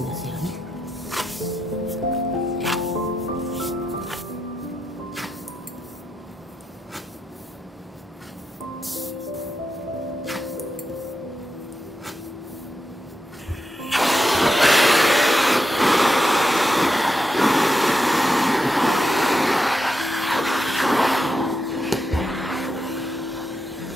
んですよね。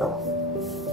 Não.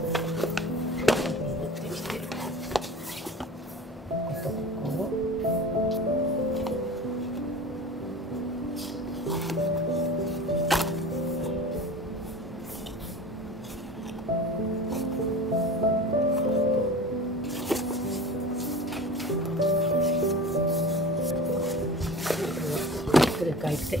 ひっくり返して。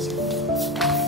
した。